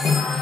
Thank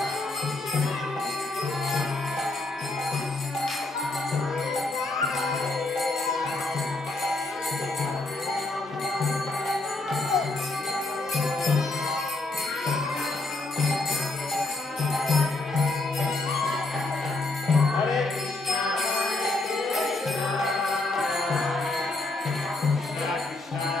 Krishna.